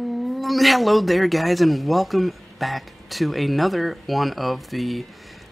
Mm, hello there, guys, and welcome back to another one of the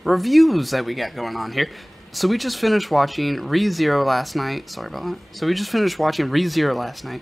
reviews that we got going on here. So we just finished watching ReZero last night. Sorry about that. So we just finished watching ReZero last night,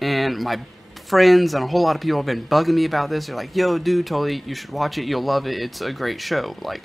and my friends and a whole lot of people have been bugging me about this. They're like, "Yo, dude, totally, you should watch it. You'll love it. It's a great show. Like,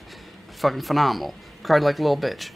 fucking phenomenal." Cried like a little bitch,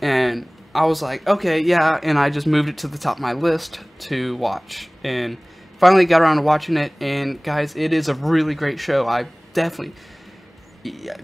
and I was like, "Okay, yeah," and I just moved it to the top of my list to watch, and finally got around to watching it. And guys, it is a really great show. I definitely,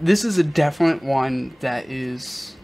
this is a definite one that is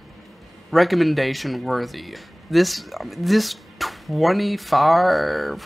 recommendation worthy. This um, this 25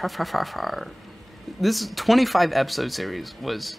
this 25 episode series was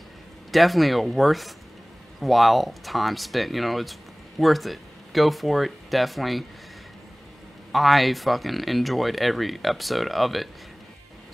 definitely a worthwhile time spent. You know, it's worth it. Go for it, definitely. I fucking enjoyed every episode of it.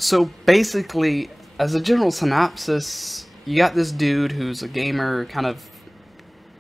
So basically, as a general synopsis, you got this dude who's a gamer, kind of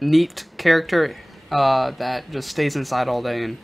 neat character uh, that just stays inside all day and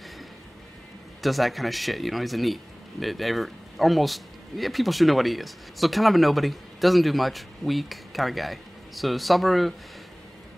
does that kind of shit. You know, he's a neat, they almost yeah, people should know what he is. So kind of a nobody, doesn't do much, weak kind of guy. So Subaru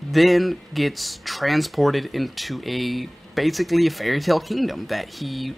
then gets transported into a basically a fairy tale kingdom that he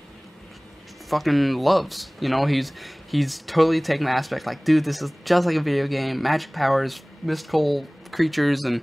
fucking loves. You know, he's he's totally taking the aspect like, dude, this is just like a video game, magic powers, mystical creatures and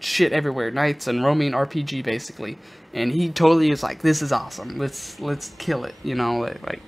shit everywhere, knights and roaming RPG basically. And he totally is like, this is awesome. Let's let's kill it. You know, like, like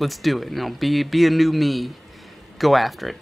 let's do it. You know, be be a new me, go after it.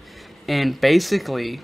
And basically,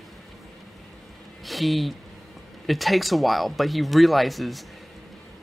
he it takes a while, but he realizes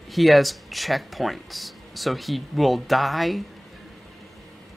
he has checkpoints. So he will die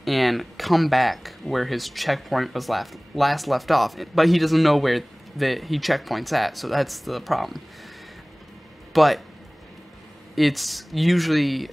and come back where his checkpoint was last last left off, but he doesn't know where that he checkpoints at. So that's the problem. But it's usually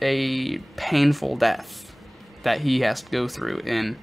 a painful death that he has to go through and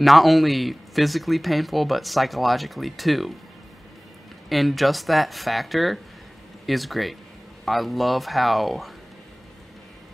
not only physically painful but psychologically too and just that factor is great i love how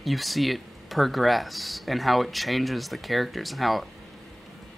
you see it progress and how it changes the characters and how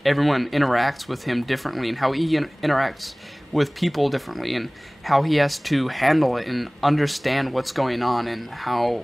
everyone interacts with him differently and how he in- interacts with people differently and how he has to handle it and understand what's going on and how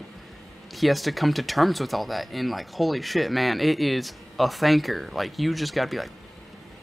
he has to come to terms with all that. And like holy shit man it is a thinker. Like you just gotta be like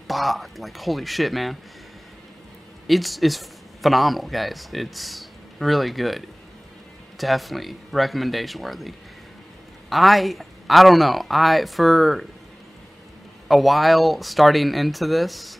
bah like holy shit man. It's it's phenomenal guys. It's really good. Definitely recommendation worthy i i don't know i for a while starting into this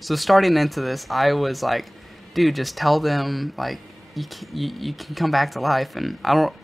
so starting into this i was like dude just tell them like you can, you, you can come back to life and i don't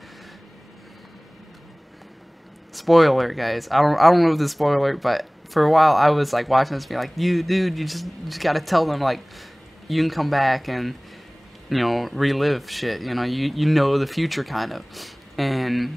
spoiler, guys. I don't I don't know the spoiler, but for a while I was like watching this, be like, you dude, you just you just gotta tell them like you can come back and you know relive shit. You know, you you know the future kind of, and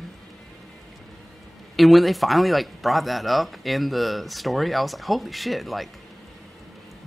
and when they finally like brought that up in the story, I was like, holy shit, like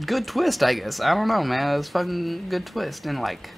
good twist, I guess. I don't know, man. It was fucking good twist, and like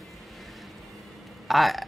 I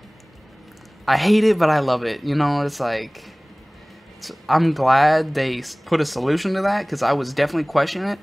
I hate it, but I love it. You know, it's like I'm glad they put a solution to that because I was definitely questioning it.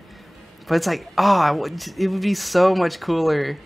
But it's like, oh, it would be so much cooler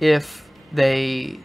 if they.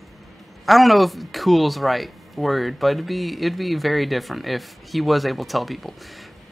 I don't know if cool's right word, but it'd be it'd be very different if he was able to tell people.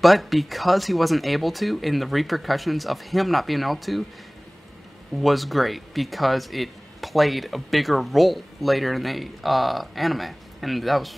But because he wasn't able to, and the repercussions of him not being able to was great because it played a bigger role later in the uh, anime, and that was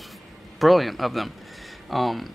brilliant of them. Um,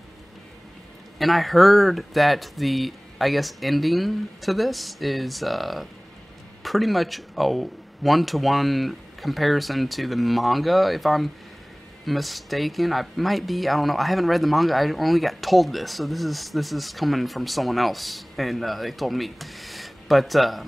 and I heard that the, I guess, ending to this is uh, pretty much a one to one comparison to the manga, if I'm mistaken. I might be. I don't know. I haven't read the manga. I only got told this, so this is this is coming from someone else, and uh, they told me. But uh,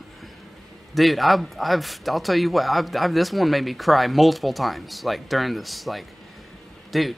dude, I've I've I'll tell you what. I've, I've this one made me cry multiple times, like during this. Like, dude,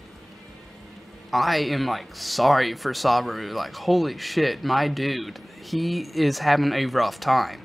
I am like sorry for Subaru. Like, holy shit, my dude, he is having a rough time.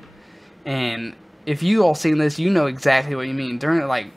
And if you all seen this, you know exactly what you mean. During like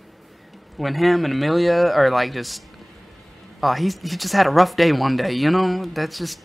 when him and Emilia are like just, uh, he's he just had a rough day one day. You know, that's just,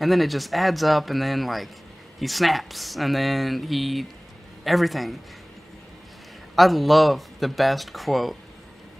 and then it just adds up, and then like he snaps, and then he everything. I love the best quote,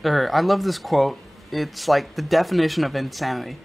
or I love this quote. It's like the definition of insanity.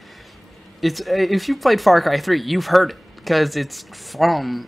It's if you played Far Cry 3, you've heard it because it's from.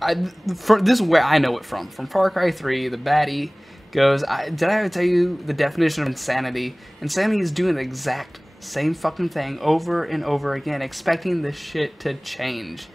I for, this is where I know it from. From Far Cry 3, the baddie goes. I, did I ever tell you the definition of insanity? Insanity is doing the exact same fucking thing over and over again, expecting this shit to change.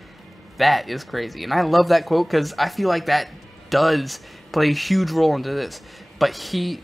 That is crazy, and I love that quote because I feel like that does play a huge role into this. But he,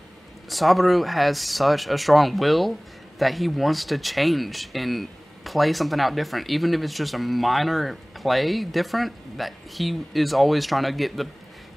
Subaru has such a strong will that he wants to change and play something out different, even if it's just a minor play different. That he is always trying to get the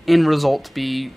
end result to be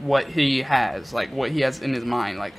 what he has, like what he has in his mind, like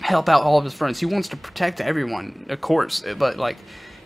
help out all of his friends. He wants to protect everyone, of course, but like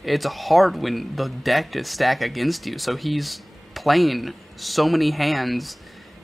it's hard when the deck is stacked against you. So he's playing so many hands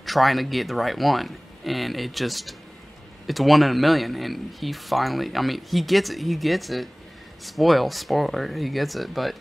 trying to get the right one, and it just it's one in a million. And he finally, I mean, he gets it. He gets it. Spoil, spoiler, he gets it. But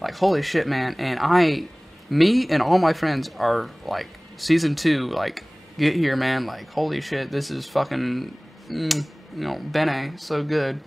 like, holy shit, man! And I, me, and all my friends are like season two, like get here, man! Like, holy shit, this is fucking, mm, you know, Bene, so good.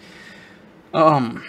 Um.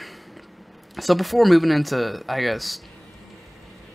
So before moving into, I guess,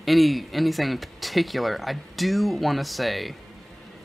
any anything in particular, I do want to say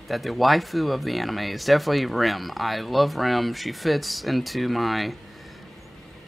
that the waifu of the anime is definitely Rem. I love Rem. She fits into my,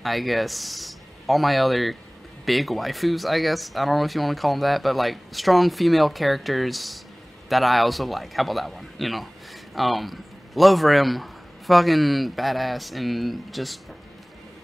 I guess, all my other big waifus, I guess. I don't know if you want to call them that, but like strong female characters that I also like. How about that one? You know, um, love Rem, fucking badass, and just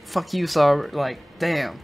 fuck you, Saru. Like, damn,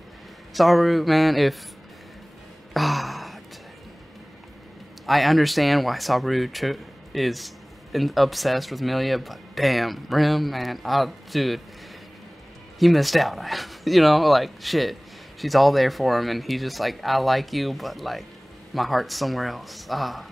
Saru, man. If ah, I understand why Saru is in, obsessed with Milia, but damn, Rem, man, I, dude, he missed out. you know, like shit. She's all there for him, and he's just like, I like you, but like, my heart's somewhere else. Ah,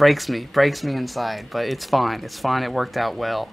breaks me, breaks me inside, but it's fine. It's fine. It worked out well.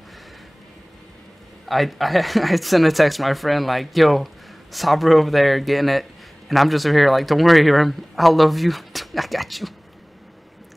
I I, I sent a text to my friend like, yo, Subaru over there getting it, and I'm just over here like, don't worry, Rem, I love you. I got you.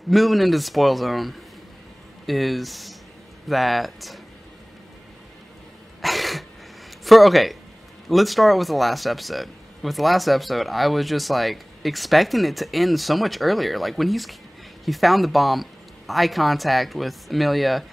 Moving into the spoil zone is that for okay, let's start with the last episode. With the last episode, I was just like expecting it to end so much earlier. Like when he's he found the bomb, eye contact with Emilia.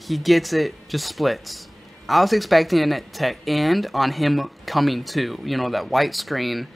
he gets it, just splits. I was expecting it to end on him coming to, you know, that white screen,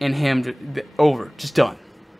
and him over, just done,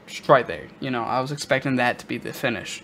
just right there. You know, I was expecting that to be the finish,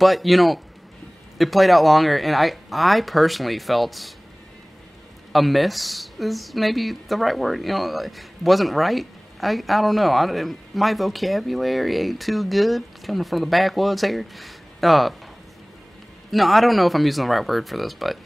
but you know, it played out longer, and I, I personally felt a miss is maybe the right word. You know, it wasn't right. I, I don't know. I, my vocabulary ain't too good coming from the backwoods here. Uh, no, I don't know if I'm using the right word for this, but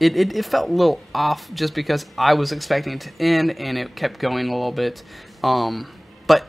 it, it, it felt a little off just because I was expecting it to end and it kept going a little bit. Um, but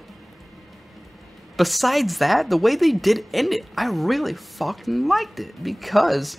besides that, the way they did end it, I really fucking liked it because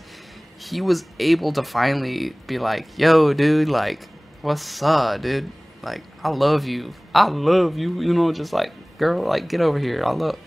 he was able to finally be like, yo, dude, like, what's up, dude? Like, I love you. I love you. You know, just like, girl, like, get over here. I love.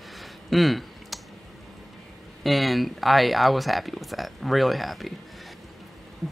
Mm. And I I was happy with that. Really happy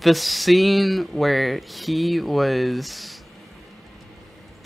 the scene where he was,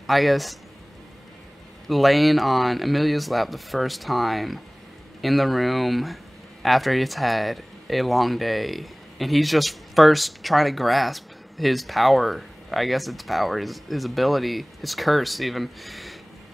I guess, laying on Emilia's lap the first time in the room after he's had a long day, and he's just first trying to grasp his power. I guess it's power, his his ability, his curse, even.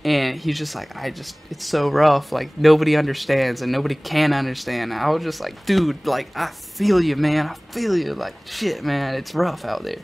And he's just like i just it's so rough like nobody understands and nobody can understand. I was just like dude like i feel you man i feel you like shit man it's rough out there.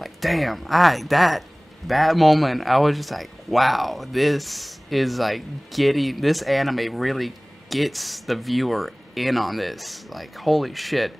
Like damn i that that moment i was just like wow this is like getting this anime really gets the viewer in on this. Like holy shit.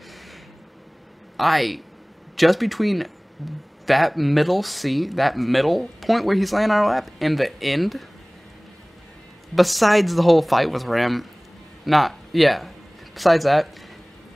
I just between that middle C, that middle point where he's laying on our lap, and the end, besides the whole fight with Ram, not, yeah, besides that,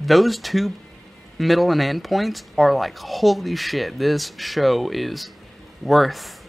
those two middle and end points are like, holy shit, this show is worth,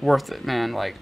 worth it, man. Like,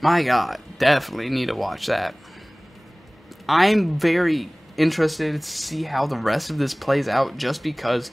my god, definitely need to watch that. I'm very interested to see how the rest of this plays out just because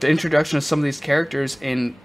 the introduction of some of these characters and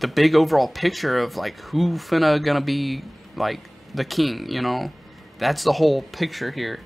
the big overall picture of like who finna gonna be like the king, you know? That's the whole picture here.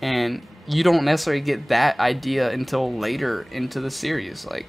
And you don't necessarily get that idea until later into the series. Like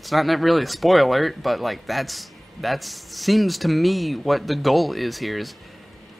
it's not really a spoiler, but like that's that seems to me what the goal is here is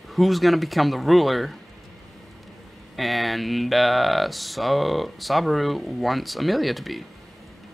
who's gonna become the ruler and uh, so Subaru wants Emilia to be.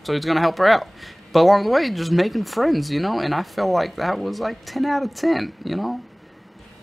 So he's gonna help her out. But along the way, just making friends, you know, and I feel like that was like 10 out of 10, you know?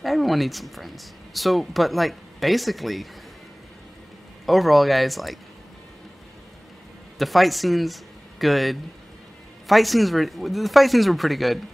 Everyone needs some friends. So, but like, basically, overall, guys, like, the fight scenes, good. Fight scenes were, the fight scenes were pretty good.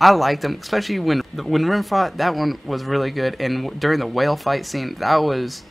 I liked them, especially when, when Rem fought, that one was really good. And during the whale fight scene, that was,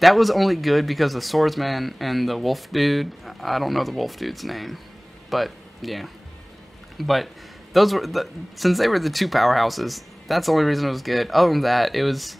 that was only good because the swordsman and the wolf dude, I don't know the wolf dude's name, but yeah. But those were the, since they were the two powerhouses, that's the only reason it was good. Other than that, it was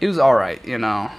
it was all right, you know.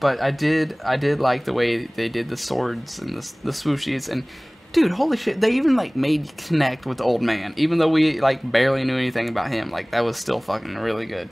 But I did I did like the way they did the swords and the the swooshies and dude, holy shit, they even like made connect with the old man even though we like barely knew anything about him. Like that was still fucking really good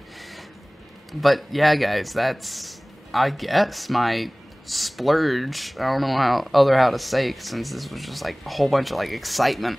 but yeah, guys, that's I guess my splurge. I don't know how other how to say since this was just like a whole bunch of like excitement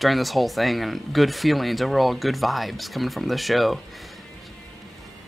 during this whole thing and good feelings, overall good vibes coming from the show.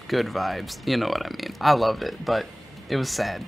Good vibes, you know what I mean. I loved it, but it was sad.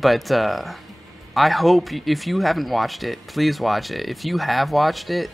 But uh, I hope if you haven't watched it, please watch it. If you have watched it,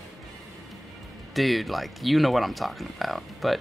dude, like you know what I'm talking about. But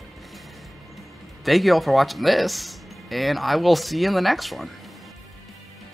Thank you all for watching this, and I will see you in the next one.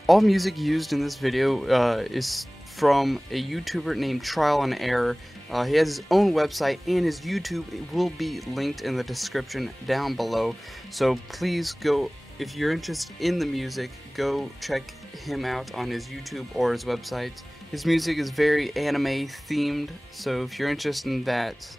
All music used in this video uh, is from a YouTuber named Trial and Error. Uh, he has his own website and his YouTube will be linked in the description down below. So please go, if you're interested in the music, go check him out on his YouTube or his website. His music is very anime themed, so if you're interested in that,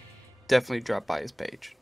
definitely drop by his page.